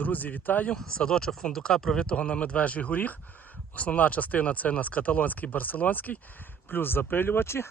Друзі, вітаю! Садочок фундука привитого на медвежий горіх. Основна частина це у нас каталонський барселонський, плюс запилювачі.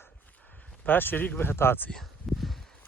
Перший рік вегетації.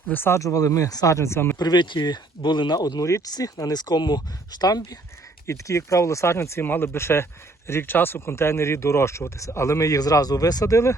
Висаджували ми саджанцями. Привиті були на однорічці, на низькому штамбі. І такі, як правило, саджанці мали би ще рік часу в контейнері дорощуватися. Але ми їх зразу висадили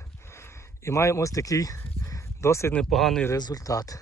і маємо ось такий досить непоганий результат.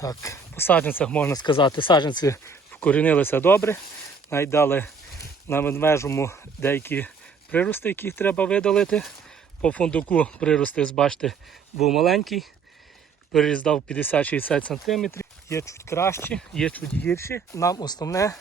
Так, по саджанцях можна сказати, саджанці вкорінилися добре. Навіть дали на медвежому деякі прирости, які треба видалити. По фундуку прирости, бачите, був маленький, переріздав 50-60 см. Є чуть кращі, є чуть гірші. Нам основне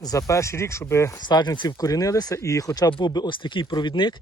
за перший рік, щоб саджанці вкорінилися і хоча б був би ось такий провідник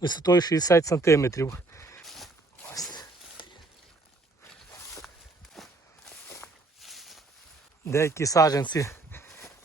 висотою 60 см. Деякі саджанці,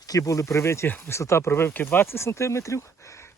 які були привиті, висота прививки 20 см.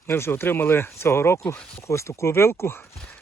Ми вже отримали цього року ось таку вилку.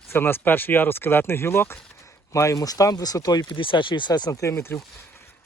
Це в нас перший ярус скелетних гілок. Маємо штамп висотою 50-60 см.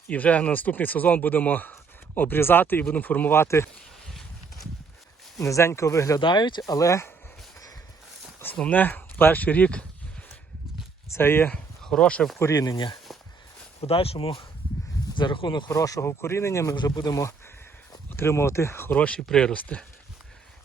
І вже на наступний сезон будемо обрізати і будемо формувати. Низенько виглядають, але основне перший рік це є хороше вкорінення. В подальшому за рахунок хорошого вкорінення ми вже будемо отримувати хороші прирости.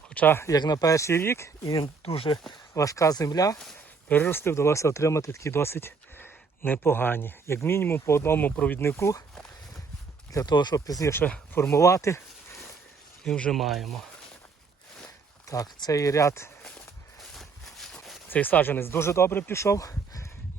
Хоча, як на перший рік і дуже важка земля, прирости вдалося отримати такі досить непогані. Як мінімум по одному провіднику, для того, щоб пізніше формувати, ми вже маємо. Так, цей ряд, цей саджанець дуже добре пішов.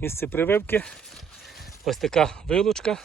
Місце прививки. Ось така вилучка.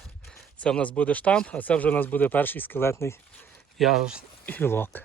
Це в нас буде штамп, а це вже у нас буде перший скелетний гілок.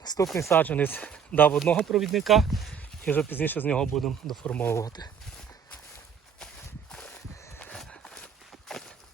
Наступний саджанець дав одного провідника і вже пізніше з нього будемо доформовувати.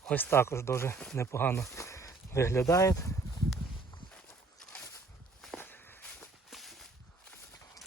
Ось також дуже непогано виглядає.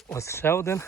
Ось ще один.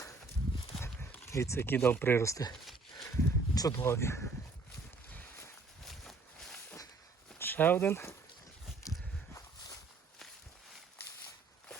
Дивіться, які дав прирости. Чудові. Ще один.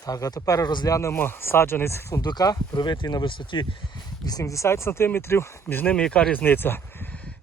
Так, а тепер розглянемо саджанець фундука, привитий на висоті 80 см. Між ними яка різниця?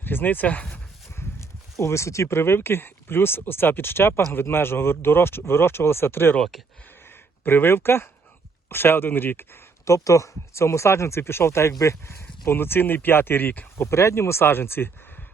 Різниця у висоті прививки, плюс ось ця підщепа ведмежого дорощ- вирощувалася 3 роки. Прививка ще один рік. Тобто в цьому саджанці пішов так якби повноцінний п'ятий рік. В попередньому саджанці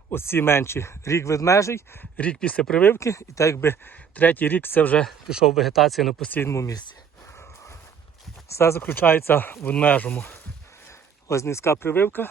оці менші рік ведмежий, рік після прививки, і так якби третій рік це вже пішов вегетація на постійному місці. Все заключається в ведмежому. Ось низька прививка.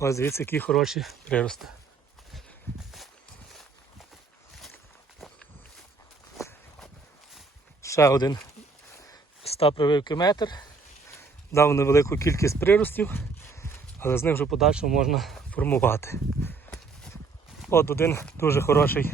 Ось дивіться, які хороші прирости. Ще один 100 прививки метр. Дав невелику кількість приростів, але з ним вже в подальшому можна формувати. От один дуже хороший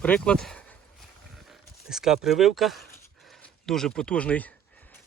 приклад. Низька прививка, дуже потужний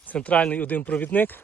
центральний один провідник.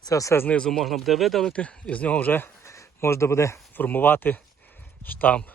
Це все знизу можна буде видалити і з нього вже можна буде формувати штамп.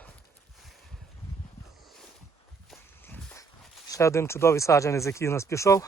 Ще один чудовий саджанець, який у нас пішов.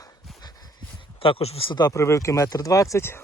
Також висота прививки 1,20 м.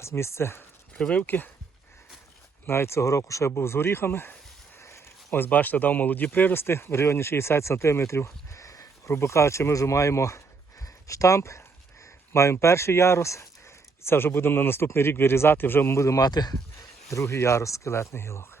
Ось місце прививки. Навіть цього року ще був з горіхами. Ось бачите, дав молоді прирости в районі 60 см. Грубо кажучи, ми вже маємо штамп, маємо перший ярус. І це вже будемо на наступний рік вирізати, вже ми будемо мати другий ярус скелетний гілок.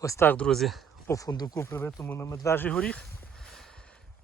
Ось так, друзі, по фундуку привитому на медвежий горіх.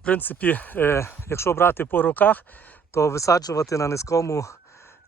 В принципі, е, якщо брати по роках, то висаджувати на низькому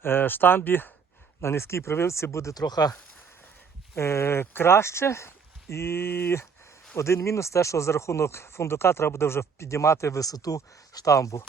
е, штамбі, на низькій прививці буде трохи е, краще. І один мінус те, що за рахунок фундука треба буде вже піднімати висоту штамбу.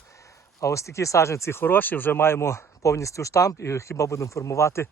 А ось такі саджанці хороші, вже маємо повністю штамп і хіба будемо формувати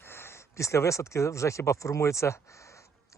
після висадки, вже хіба формується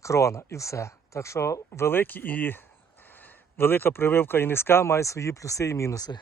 крона і все. Так що великі і велика прививка і низька мають свої плюси і мінуси.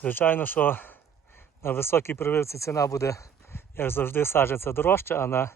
Звичайно, що на високій прививці ціна буде, як завжди, саджанця дорожча, а на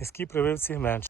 низькій прививці менше.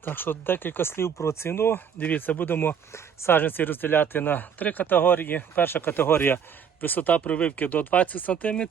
Так що декілька слів про ціну. Дивіться, будемо саджанці розділяти на три категорії. Перша категорія висота прививки до 20 см.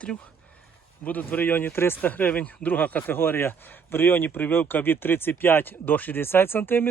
Будуть в районі 300 гривень. Друга категорія в районі прививка від 35 до 60 см.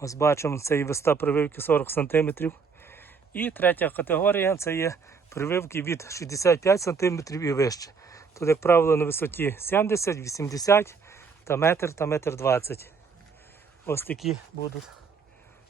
Ось бачимо, це і висота прививки 40 см. І третя категорія це є прививки від 65 см і вище. Тут, як правило, на висоті 70, 80 та метр та метр 20. Ось такі будуть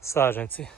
саджанці.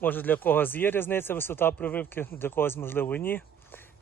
Може для когось є різниця висота прививки, для когось можливо ні.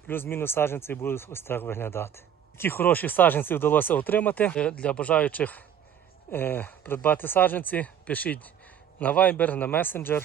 Плюс-мінус саджанці будуть ось так виглядати. Такі хороші саджанці вдалося отримати. Е, Для бажаючих е, придбати саджанці, пишіть на Viber, на Messenger.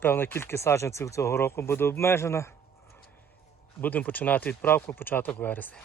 Певна кількість саджанців цього року буде обмежена. Будемо починати відправку початок вересня.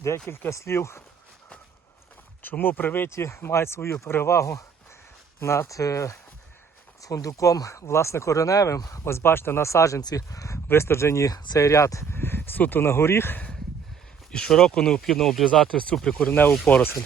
Декілька слів, чому привиті мають свою перевагу над е, фундуком власне кореневим. Ось бачите, на саджанці висаджені цей ряд суто на горіх. І щороку необхідно обрізати цю прикореневу поросль.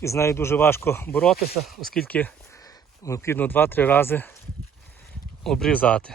І з нею дуже важко боротися, оскільки необхідно 2-3 рази обрізати.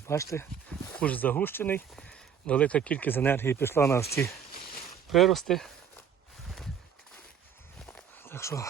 Бачите, куш загущений, велика кількість енергії пішла на ці прирости. Так що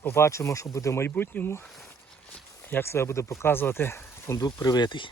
побачимо, що буде в майбутньому, як себе буде показувати фундук привитий.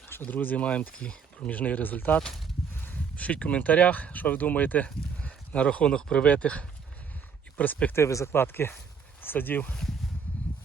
Так що, друзі, маємо такий проміжний результат. Пишіть в коментарях, що ви думаєте на рахунок привитих і перспективи закладки садів.